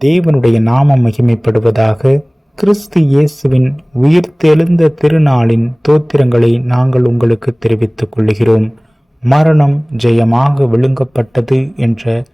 தேவனுடைய நாமம் மகிமைப்படுவதாக கிறிஸ்து இயேசுவின் உயிர்த்தெழுந்த திருநாளின் தோத்திரங்களை நாங்கள் உங்களுக்கு தெரிவித்துக் கொள்கிறோம் மரணம் ஜெயமாக விழுங்கப்பட்டது என்ற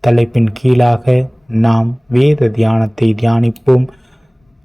தலைப்பின் கீழாக நாம் வேத தியானத்தை தியானிப்போம்.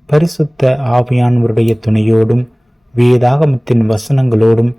பரிசுத்த ஆவியானவருடைய துணையோடும் வேதாகமத்தின் வசனங்களோடும்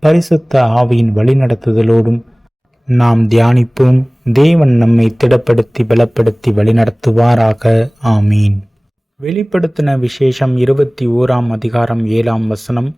பரிசுத்த ஆவியின் வழிநடத்துதலோடும் நாம் தியானிப்போம். தேவன் நம்மை திடப்படுத்தி பலப்படுத்தி வழிநடத்துவாராக. ஆமீன். வெளிப்படுத்தின விசேஷம் இருபத்தி ஓராம் அதிகாரம் ஏழாம் வசனம்.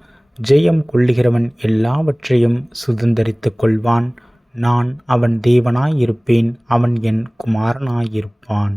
ஜெயம் கொள்ளுகிறவன் எல்லாவற்றையும் சுதந்தரித்துக் கொள்வான். நான் அவன் தேவனாயிருப்பேன் அவன் என் குமாரனாயிருப்பான்.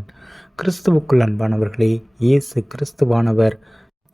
கிறிஸ்துவுக்குள் அன்பானவர்களே இயேசு கிறிஸ்துவானவர்.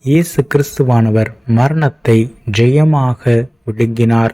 இயேசு கிறிஸ்துவானவர் மரணத்தை ஜெயமாக விழுங்கினார்.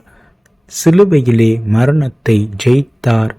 சிலுவையிலே மரணத்தை ஜெயித்தார்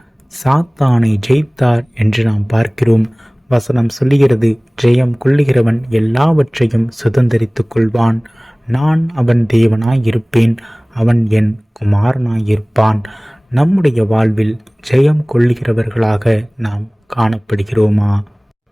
சாத்தானை ஜெயித்தார் என்று நாம் பார்க்கிறோம். வசனம் சொல்லுகிறது ஜெயம் கொள்ளுகிறவன் எல்லாவற்றையும் சுதந்திரித்துக் கொள்வான். நான் அவன் தேவனாய் இருப்பேன் அவன் என் குமாரனாயிருப்பான். நம்முடைய வாழ்வில் ஜெயம் கொள்ளுகிறவர்களாக நாம் காணப்படுகிறோமா?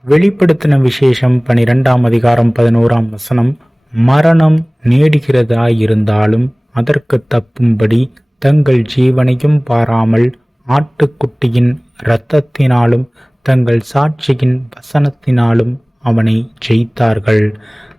வெளிப்படுத்தின விசேஷம் பனிரெண்டாம் அதிகாரம் பதினோராம் வசனம் மரணம் நேடுகிறதாயிருந்தாலும் அதற்கு தப்பும்படி தங்கள் ஜீவனையும் பாராமல் ஆட்டுக்குட்டியின் இரத்தத்தினாலும் தங்கள் சாட்சியின் வசனத்தினாலும் அவனை ஜெயித்தார்கள்.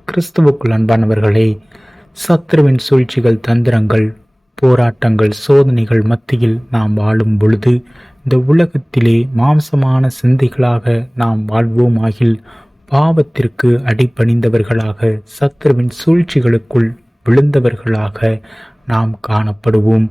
கிறிஸ்துவுக்குள் அன்பானவர்களே சத்ருவின் சூழ்ச்சிகள் தந்திரங்கள் போராட்டங்கள் சோதனைகள் மத்தியில் நாம் வாழும் பொழுது இந்த உலகத்திலே மாம்சமான சிந்தைகளாக நாம் வாழ்வோமாகில் பாவத்திற்கு அடிபணிந்தவர்களாக சத்ருவின் சூழ்ச்சிகளுக்குள் விழுந்தவர்களாக நாம் காணப்படுவோம்.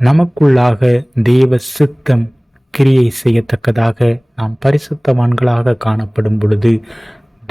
நமக்குள்ளாக தேவ சித்தம் கிரியை செய்யத்தக்கதாக நாம் பரிசுத்தவான்களாக காணப்படும் பொழுது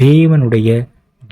தேவனுடைய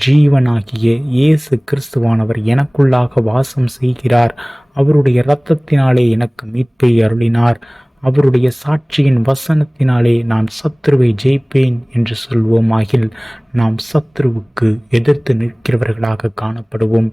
ஜீவனாகிய இயேசு கிறிஸ்துவானவர் எனக்குள்ளாக வாசம் செய்கிறார். அவருடைய இரத்தத்தினாலே எனக்கு மீட்பை அருளினார். அவருடைய சாட்சியின் வசனத்தினாலே நான் சத்ருவை ஜெயிப்பேன் என்று சொல்வோமாகில் நாம் சத்ருவுக்கு எதிர்த்து நிற்கிறவர்களாக காணப்படுவோம்.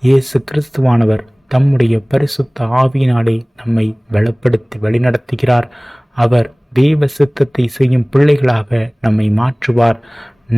இயேசு கிறிஸ்துவானவர் தம்முடைய பரிசுத்த ஆவியினாலே நம்மை பலப்படுத்தி வழிநடத்துகிறார். அவர் தெய்வ சித்தத்தை செய்யும் பிள்ளைகளாக நம்மை மாற்றுவார்.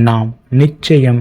நாம் நிச்சயம்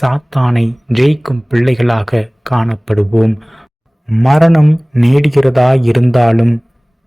சாத்தானை ஜெயிக்கும் பிள்ளைகளாக காணப்படுவோம். மரணம் நேடுகிறதா இருந்தாலும்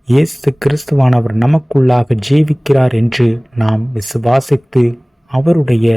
இயேசு கிறிஸ்துவானவர் நமக்குள்ளாக ஜீவிக்கிறார் என்று நாம் விசுவாசித்து அவருடைய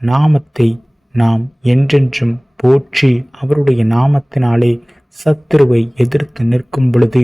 நாமத்தை நாம் என்றென்றும் போற்றி அவருடைய நாமத்தினாலே சத்துருவை எதிர்த்து நிற்கும் பொழுது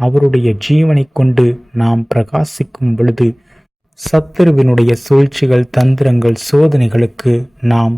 அவருடைய ஜீவனை கொண்டு நாம் பிரகாசிக்கும் பொழுது சத்துருவினுடைய சூழ்ச்சிகள் தந்திரங்கள் சோதனைகளுக்கு நாம்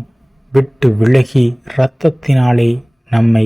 விட்டு விலகி இரத்தத்தினாலே நம்மை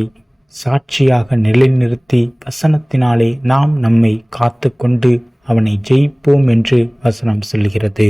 சாட்சியாக நிலைநிறுத்தி வசனத்தினாலே நாம் நம்மை காத்து கொண்டு அவனை ஜெயிப்போம் என்று வசனம் சொல்கிறது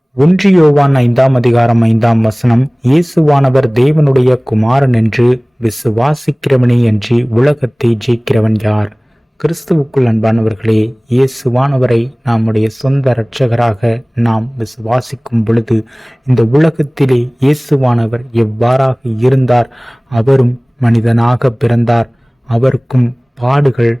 ஒன்றியோவான் ஐந்தாம் அதிகாரம் ஐந்தாம் வசனம் இயேசுவானவர் தேவனுடைய குமாரன் என்று விசுவாசிக்கிறவனே என்று உலகத்தை ஜெயிக்கிறவன் யார்? கிறிஸ்துவுக்குள் அன்பானவர்களே இயேசுவானவரை நம்முடைய சொந்த இரட்சகராக நாம் விசுவாசிக்கும் பொழுது இந்த உலகத்திலே இயேசுவானவர் எவ்வாறாக இருந்தார்? அவரும் மனிதனாக பிறந்தார். அவருக்கும் பாடுகள்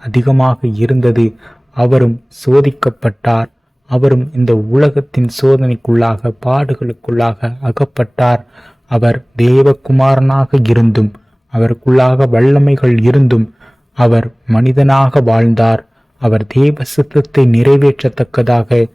அதிகமாக இருந்தது. அவரும் சோதிக்கப்பட்டார். அவரும் இந்த உலகத்தின் சோதனைக்குள்ளாக பாடுகளுக்குள்ளாக அகப்பட்டார். அவர் தேவகுமாரனாக இருந்தும் அவருக்குள்ளாக வல்லமைகள் இருந்தும் அவர் மனிதனாக வாழ்ந்தார். அவர் தேவ சித்தத்தை நிறைவேற்றத்தக்கதாக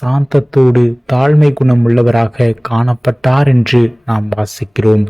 சாந்தத்தோடு தாழ்மை குணம் உள்ளவராக காணப்பட்டார் என்று நாம் வாசிக்கிறோம்.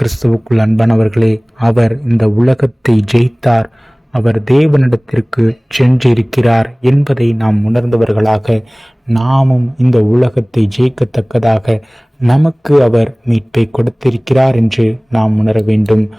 கிறிஸ்துவுக்குள் அன்பானவர்களே அவர் இந்த உலகத்தை ஜெயித்தார். அவர் தேவனிடத்திற்கு சென்றிருக்கிறார் என்பதை நாம் உணர்ந்தவர்களாக நாமும் இந்த உலகத்தை ஜெயிக்கத்தக்கதாக நமக்கு அவர் மீட்பை கொடுத்திருக்கிறார் என்று நாம் உணர வேண்டும்.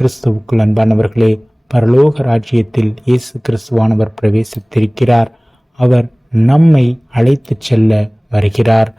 கிறிஸ்துவுக்குள் அன்பானவர்களே பரலோக ராஜ்யத்தில் இயேசு கிறிஸ்துவானவர் பிரவேசித்திருக்கிறார். அவர் நம்மை அழைத்து செல்ல வருகிறார்.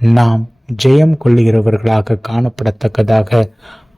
நாம் ஜெயம் கொள்ளுகிறவர்களாக காணப்படத்தக்கதாக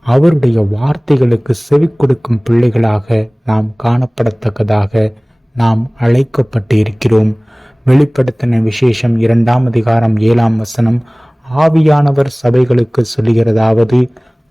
அவருடைய வார்த்தைகளுக்கு செவி கொடுக்கும் பிள்ளைகளாக நாம் காணப்படத்தக்கதாக நாம் அழைக்கப்பட்டு இருக்கிறோம் வெளிப்படுத்தின விசேஷம் இரண்டாம் அதிகாரம் ஏழாம் வசனம் ஆவியானவர் சபைகளுக்கு சொல்லுகிறதாவது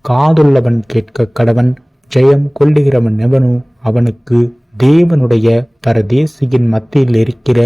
காதுள்ளவன் கேட்க கடவன் ஜெயம் கொள்ளுகிறவன் எவனோ அவனுக்கு தேவனுடைய பரதேசியின் மத்தியில் இருக்கிற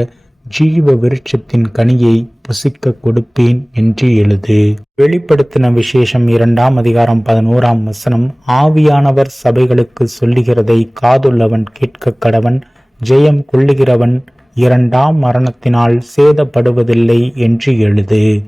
ஜீவ விருட்சத்தின் கனியை புசிக்க கொடுப்பேன் என்று எழுது. வெளிப்படுத்தின விசேஷம் இரண்டாம் அதிகாரம் பதினோராம் வசனம். ஆவியானவர் சபைகளுக்கு சொல்லுகிறதை காதுள்ளவன் கேட்க கடவன் ஜெயம் கொள்ளுகிறவன் இரண்டாம் மரணத்தினால் சேதப்படுவதில்லை என்று எழுது.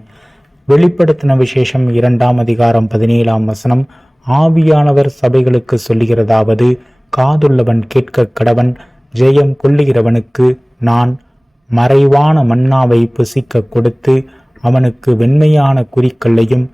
வெளிப்படுத்தின விசேஷம் இரண்டாம் அதிகாரம் பதினேழாம் வசனம். ஆவியானவர் சபைகளுக்கு சொல்லுகிறதாவது காதுள்ளவன் கேட்க கடவன் ஜெயம் கொள்ளுகிறவனுக்கு நான் மறைவான மன்னாவை புசிக்க கொடுத்து அவனுக்கு வெண்மையான குறிக்கல்லையும்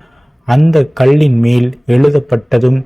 அந்த கல்லின் மேல் எழுதப்பட்டதும்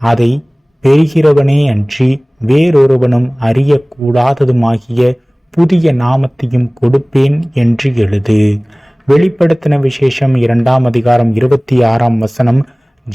அதை பெறுகிறவனே அன்றி வேறொருவனும் அறியக்கூடாததுமாகிய புதிய நாமத்தையும் கொடுப்பேன் என்று எழுது. வெளிப்படுத்தின விசேஷம் இரண்டாம் அதிகாரம் இருபத்தி ஆறாம் வசனம்.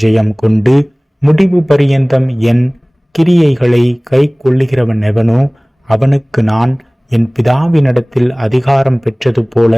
ஜெயம் கொண்டு முடிவு பரியந்தம் என் கிரியைகளை கை கொள்ளுகிறவன் எவனோ அவனுக்கு நான் என் பிதாவினிடத்தில் அதிகாரம் பெற்றது போல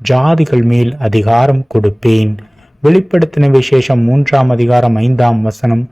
ஜாதிகள் மேல் அதிகாரம் கொடுப்பேன். வெளிப்படுத்தின விசேஷம் மூன்றாம் அதிகாரம் ஐந்தாம் வசனம்.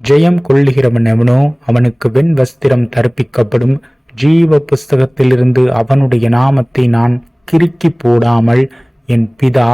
ஜெயம் கொள்ளுகிறவன் எவனோ அவனுக்கு வெண் வஸ்திரம் தர்ப்பிக்கப்படும். ஜீவ புஸ்தகத்திலிருந்து அவனுடைய நாமத்தை நான் கிறுக்கி போடாமல் என் பிதா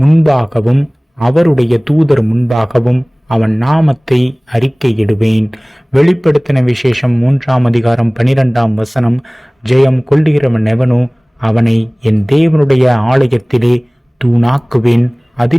முன்பாகவும் அவருடைய தூதர் முன்பாகவும் அவன் நாமத்தை அறிக்கையிடுவேன். வெளிப்படுத்தின விசேஷம் மூன்றாம் அதிகாரம் பனிரெண்டாம் வசனம். ஜெயம் கொள்ளுகிறவன் எவனோ அவனை என் தேவனுடைய ஆலயத்திலே தூணாக்குவேன்.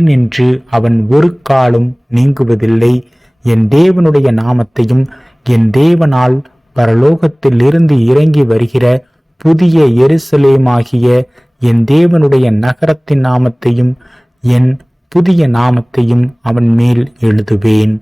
நின்று அவன் ஒரு காலும் நீங்குவதில்லை. என் தேவனுடைய நாமத்தையும் என் தேவனால் பரலோகத்தில் இருந்து இறங்கி வருகிற புதிய எருசலேமாகிய என் தேவனுடைய நகரத்தின் நாமத்தையும் என் புதிய நாமத்தையும் அவன் மேல் எழுதுவேன்.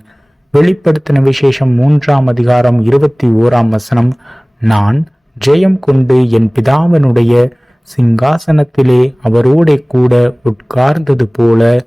வெளிப்படுத்தின விசேஷம் மூன்றாம் அதிகாரம் இருபத்தி ஓராம் வசனம். நான் ஜெயம் கொண்டு என் பிதாவனுடைய சிங்காசனத்திலே அவரோட கூட உட்கார்ந்தது போல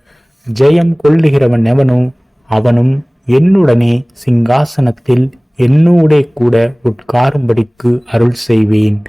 ஜெயம் கொள்ளுகிறவன் எவனும் அவனும் என்னுடனே சிங்காசனத்தில் என்னோட கூட உட்காரும்படிக்கு அருள் செய்வேன்.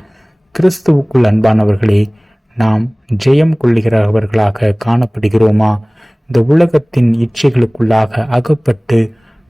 கிறிஸ்துவுக்குள் அன்பானவர்களே நாம் ஜெயம் கொள்ளுகிறவர்களாக காணப்படுகிறோமா? இந்த உலகத்தின் இச்சைகளுக்குள்ளாக அகப்பட்டு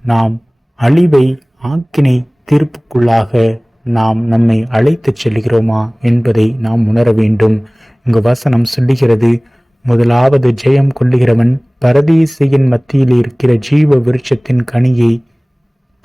நாம் அழிவை ஆக்கினை தீர்ப்புக்குள்ளாக நாம் நம்மை அழைத்துச் செல்கிறோமா என்பதை நாம் உணர வேண்டும். இங்கு வசனம் சொல்லுகிறது முதலாவது ஜெயம் கொள்ளுகிறவன் பரதீசையின் மத்தியில் இருக்கிற ஜீவ விருட்சத்தின் கனியை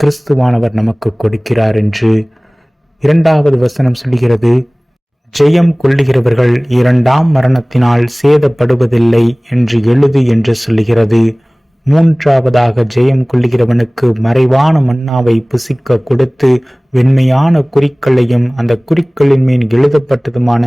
கிறிஸ்துவானவர் நமக்கு கொடுக்கிறார் என்று இரண்டாவது வசனம் சொல்லுகிறது ஜெயம் கொள்ளுகிறவர்கள் இரண்டாம் மரணத்தினால் சேதப்படுவதில்லை என்று எழுது என்று சொல்லுகிறது. மூன்றாவதாக ஜெயம் கொள்ளுகிறவனுக்கு மறைவான மன்னாவை புசிக்க கொடுத்து வெண்மையான குறிக்களையும் அந்த குறிக்களின் மீன் எழுதப்பட்டதுமான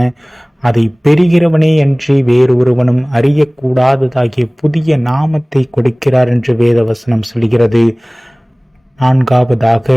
அதை பெறுகிறவனே அன்றி வேறொருவனும் அறியக்கூடாததாகிய புதிய நாமத்தை கொடுக்கிறார் என்று வேதவசனம் சொல்கிறது நான்காவதாக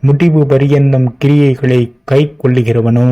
முடிவு பரியந்தம் கிரியைகளை கை கொள்ளுகிறவனோ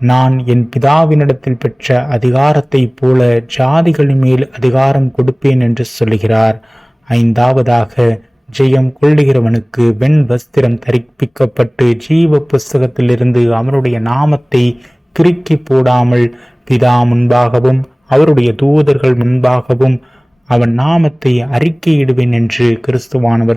நான் என் பிதாவினிடத்தில் பெற்ற அதிகாரத்தைப் போல ஜாதிகளின் மேல் அதிகாரம் கொடுப்பேன் என்று சொல்லுகிறார். ஐந்தாவதாக ஜெயம் கொள்ளுகிறவனுக்கு வெண் வஸ்திரம் தரிப்பிக்கப்பட்டு ஜீவ புஸ்தகத்திலிருந்து அவனுடைய நாமத்தை கிறுக்கி போடாமல் பிதா முன்பாகவும் அவருடைய தூதர்கள் முன்பாகவும் அவன் நாமத்தை அறிக்கையிடுவேன் என்று கிறிஸ்துவானவர்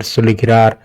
சொல்லுகிறார்.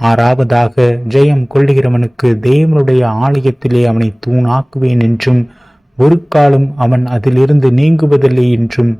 ஆறாவதாக ஜெயம் கொள்ளுகிறவனுக்கு தேவனுடைய ஆலயத்திலே அவனை தூணாக்குவேன் என்றும் ஒரு காலம் அவன் அதிலிருந்து நீங்குவதில்லை என்றும்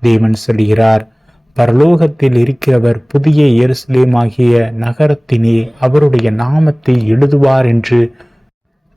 தேவன் சொல்கிறார் பரலோகத்தில் இருக்கிறவர் புதிய எருசலேமாகிய நகரத்தினே அவருடைய நாமத்தை எழுதுவார் என்று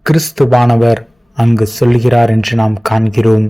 கிறிஸ்துவானவர் அங்கு சொல்கிறார் என்று நாம் காண்கிறோம்.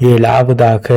ஏழாவதாக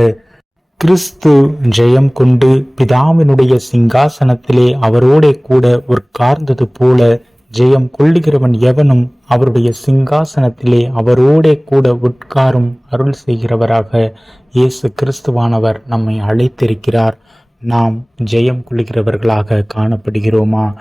கிறிஸ்து ஜெயம் கொண்டு பிதாவினுடைய சிங்காசனத்திலே அவரோட கூட உட்கார்ந்தது போல ஜெயம் கொள்ளுகிறவன் எவனும் அவருடைய சிங்காசனத்திலே அவரோட கூட உட்காரும் அருள் செய்கிறவராக இயேசு கிறிஸ்துவானவர் நம்மை அழைத்திருக்கிறார். நாம் ஜெயம் கொள்ளுகிறவர்களாக காணப்படுகிறோமா?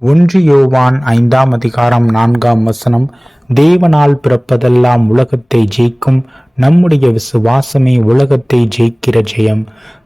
ஒன்று யோவான் ஐந்தாம் அதிகாரம் நான்காம் வசனம் தேவனால் பிறப்பதெல்லாம் உலகத்தை ஜெயிக்கும் நம்முடைய விசுவாசமே உலகத்தை ஜெயிக்கிற ஜெயம்.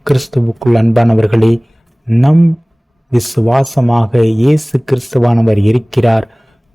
கிறிஸ்துவுக்குள் அன்பானவர்களே நம் விசுவாசமாக இயேசு கிறிஸ்துவானவர் இருக்கிறார்.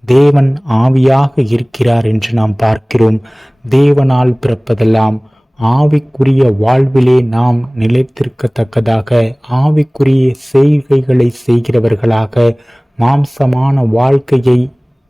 தேவன் ஆவியாக இருக்கிறார் என்று நாம் பார்க்கிறோம். தேவனால் பிறப்பதெல்லாம் ஆவிக்குரிய வாழ்விலே நாம் நிலைத்திருக்கத்தக்கதாக ஆவிக்குரிய செய்கைகளை செய்கிறவர்களாக மாம்சமான வாழ்க்கையை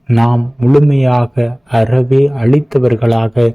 நாம் முழுமையாக அறவே அழித்தவர்களாக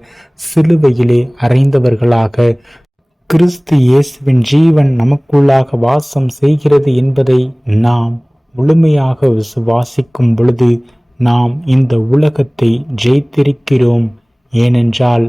சிலுவையிலே அறைந்தவர்களாக கிறிஸ்து இயேசுவின் ஜீவன் நமக்குள்ளாக வாசம் செய்கிறது என்பதை நாம் முழுமையாக விசுவாசிக்கும் பொழுது நாம் இந்த உலகத்தை ஜெயித்திருக்கிறோம். ஏனென்றால்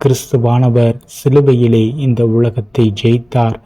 கிறிஸ்துவானவர் சிலுவையிலே இந்த உலகத்தை ஜெயித்தார்.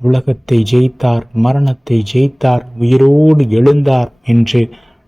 உலகத்தை ஜெயித்தார் மரணத்தை ஜெயித்தார் உயிரோடு எழுந்தார் என்று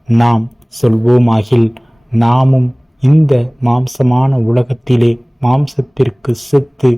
நாம் சொல்வோமாகில் நாமும் இந்த மாம்சமான உலகத்திலே மாம்சத்திற்கு செத்து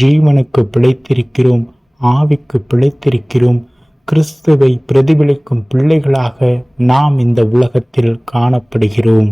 ஜீவனுக்கு பிழைத்திருக்கிறோம் ஆவிக்கு பிழைத்திருக்கிறோம் கிறிஸ்துவை பிரதிபலிக்கும் பிள்ளைகளாக நாம் இந்த உலகத்தில் காணப்படுகிறோம்.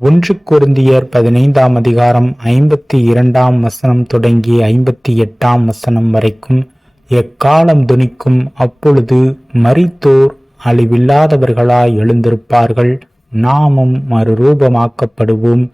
ஒன்று குருந்தியர் பதினைந்தாம் அதிகாரம் ஐம்பத்தி இரண்டாம் வசனம் தொடங்கி ஐம்பத்தி எட்டாம் வசனம் வரைக்கும் எக்காலம் துணிக்கும் அப்பொழுது மரித்தோர் அழிவில்லாதவர்களாய் எழுந்திருப்பார்கள். நாமும் மறுரூபமாக்கப்படுவோம்.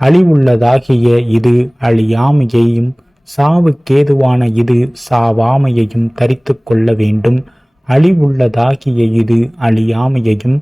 அழிவுள்ளதாகிய இது அழியாமையையும் சாவுக்கேதுவான இது சாவாமையையும் தரித்து கொள்ள வேண்டும். அழிவுள்ளதாகிய இது அழியாமையையும்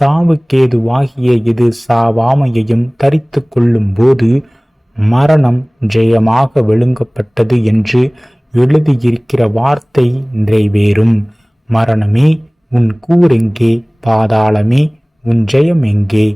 சாவுக்கேதுவாகிய இது சாவாமையையும் தரித்து கொள்ளும் போது மரணம் ஜெயமாக விழுங்கப்பட்டது என்று எழுதியிருக்கிற வார்த்தை நிறைவேறும். மரணமே உன் கூர் எங்கே பாதாளமே உன் ஜெயம் எங்கே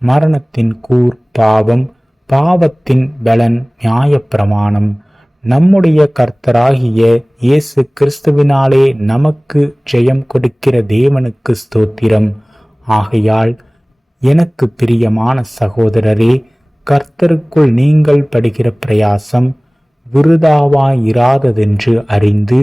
மரணத்தின் கூர் பாவம் பாவத்தின் பலன் நியாயப்பிரமாணம். நம்முடைய கர்த்தராகிய இயேசு கிறிஸ்துவினாலே நமக்கு ஜெயம் கொடுக்கிற தேவனுக்கு ஸ்தோத்திரம். ஆகையால் எனக்கு பிரியமான சகோதரரே கர்த்தருக்குள் நீங்கள் படுகிற பிரயாசம் விருதாவாயிராததென்று அறிந்து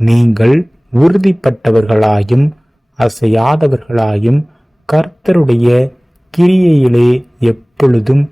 நீங்கள் உறுதிப்பட்டவர்களாயும் அசையாதவர்களாயும் கர்த்தருடைய கிரியையிலே எப்பொழுதும்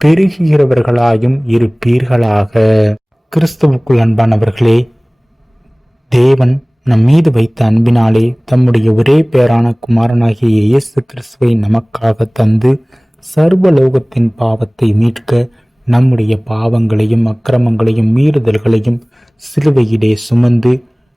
பெருகுகிறவர்களாயும் இருப்பீர்களாக. கிறிஸ்துவுக்குள் அன்பானவர்களே தேவன் நம் மீது வைத்த அன்பினாலே தம்முடைய ஒரே பேரான குமாரனாகிய இயேசு கிறிஸ்துவை நமக்காக தந்து சர்வலோகத்தின் பாவத்தை மீட்க நம்முடைய பாவங்களையும் அக்கிரமங்களையும் மீறுதல்களையும் சிலுவையிலே சுமந்து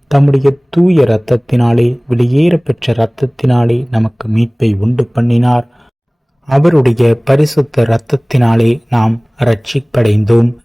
தம்முடைய தூய இரத்தத்தினாலே வெளியேற பெற்ற இரத்தத்தினாலே நமக்கு மீட்பை உண்டு பண்ணினார். அவருடைய பரிசுத்த இரத்தத்தினாலே நாம் ரட்சிப்படைந்தோம்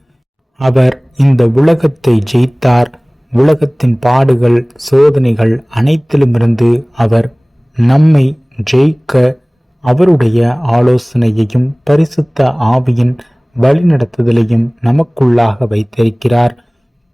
அவர் இந்த உலகத்தை ஜெயித்தார். உலகத்தின் பாடுகள் சோதனைகள் அனைத்திலுமிருந்து அவர் நம்மை ஜெயிக்க அவருடைய ஆலோசனையையும் பரிசுத்த ஆவியின் வழிநடத்துதலையும் நமக்குள்ளாக வைத்திருக்கிறார்.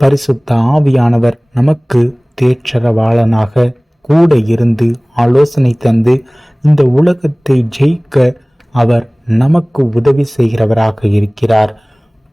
பரிசுத்த ஆவியானவர் நமக்கு தேற்றரவாளனாக கூட இருந்து ஆலோசனை தந்து இந்த உலகத்தை ஜெயிக்க அவர் நமக்கு உதவி செய்கிறவராக இருக்கிறார்.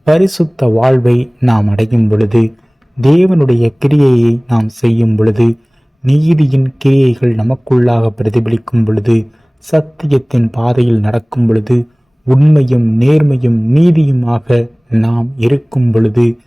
பரிசுத்த வாழ்வை நாம் அடையும் பொழுது தேவனுடைய கிரியையை நாம் செய்யும் பொழுது நீதியின் கிரியைகள் நமக்குள்ளாக பிரதிபலிக்கும் பொழுது சத்தியத்தின் பாதையில் நடக்கும் பொழுது உண்மையும் நேர்மையும் நீதியுமாக நாம் இருக்கும் பொழுது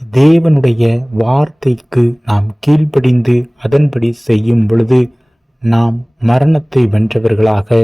தேவனுடைய வார்த்தைக்கு நாம் கீழ்ப்படிந்து அதன்படி செய்யும் பொழுது நாம் மரணத்தை வென்றவர்களாக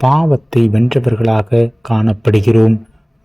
பாவத்தை வென்றவர்களாக காணப்படுகிறோம்.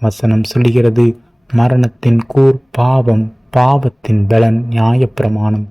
வசனம் சொல்கிறது மரணத்தின் கூர் பாவம் பாவத்தின் பலன் நியாயப்பிரமாணம்.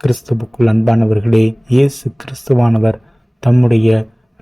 கிறிஸ்துவுக்குள் அன்பானவர்களே இயேசு கிறிஸ்துவானவர் தம்முடைய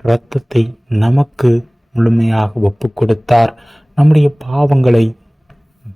இரத்தத்தை நமக்கு முழுமையாக ஒப்பு கொடுத்தார் நம்முடைய பாவங்களை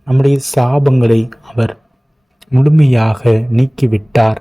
நம்முடைய சாபங்களை அவர் முழுமையாக நீக்கிவிட்டார்.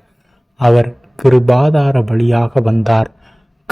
அவர் கிருபாதார வழியாக வந்தார்.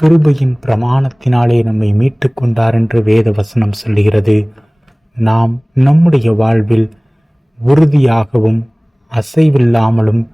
கிருபையின் பிரமாணத்தினாலே நம்மை மீட்டு கொண்டார் என்று வேத வசனம் சொல்லுகிறது. நாம் நம்முடைய வாழ்வில் உறுதியாகவும் அசைவில்லாமலும்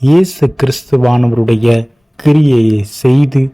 இயேசு கிறிஸ்துவானவருடைய கிரியையை செய்து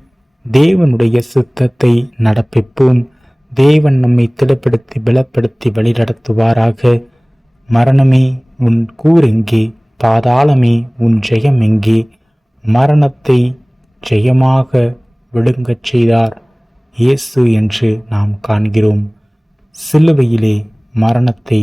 தேவனுடைய சித்தத்தை நடப்பிப்போம். தேவன் நம்மை திடப்படுத்தி பலப்படுத்தி வழிநடத்துவாராக. மரணமே உன் கூறெங்கே பாதாளமே உன் ஜெயம் எங்கே மரணத்தை ஜெயமாக விழுங்கச் செய்தார் இயேசு என்று நாம் காண்கிறோம். சிலுவையிலே மரணத்தை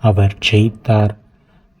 அவர் ஜெயித்தார்.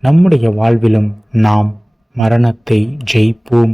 நம்முடைய வாழ்விலும் நாம் மரணத்தை ஜெயிப்போம்.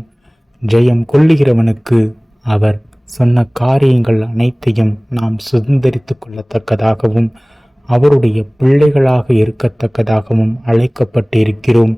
ஜெயம் கொள்ளுகிறவனுக்கு அவர் சொன்ன காரியங்கள் அனைத்தையும் நாம் சுதந்திரித்து கொள்ளத்தக்கதாகவும் அவருடைய பிள்ளைகளாக இருக்கத்தக்கதாகவும் அழைக்கப்பட்டிருக்கிறோம்.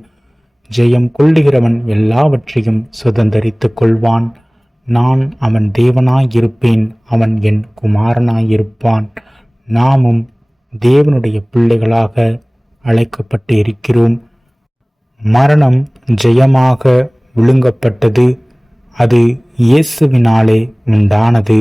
ஜெயம் கொள்ளுகிறவன் எல்லாவற்றையும் சுதந்திரித்துக் கொள்வான். நான் அவன் தேவனாயிருப்பேன் அவன் என் குமாரனாயிருப்பான். நாமும் தேவனுடைய பிள்ளைகளாக அழைக்கப்பட்டு இருக்கிறோம் மரணம் ஜெயமாக விழுங்கப்பட்டது. அது இயேசுவினாலே உண்டானது.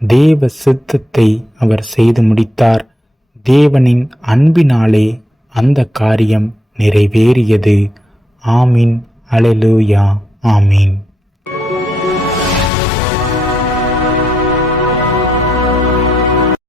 தேவ சித்தத்தை அவர் செய்து முடித்தார். தேவனின் அன்பினாலே அந்த காரியம் நிறைவேறியது. ஆமீன். அலெலூயா ஆமீன்.